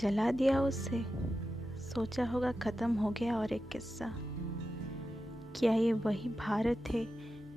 जला दिया उसे। सोचा होगा ख़त्म हो गया और एक किस्सा। क्या ये वही भारत है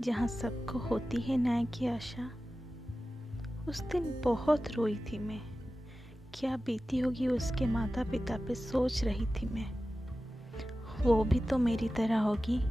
जहाँ सबको होती है न्याय की आशा? उस दिन बहुत रोई थी मैं। क्या बीती होगी उसके माता पिता पे सोच रही थी मैं। वो भी तो मेरी तरह होगी।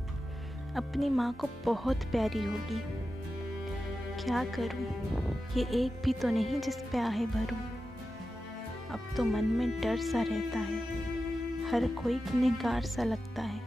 अपनी माँ को बहुत प्यारी होगी। क्या करूँ? ये एक भी तो नहीं जिस पे आहे भरूँ। अब तो मन में डर सा रहता है। हर कोई निगार सा लगता है।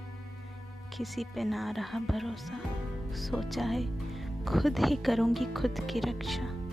किसी पे ना रहा भरोसा। सोचा है, खुद ही करूँगी खुद की रक्षा।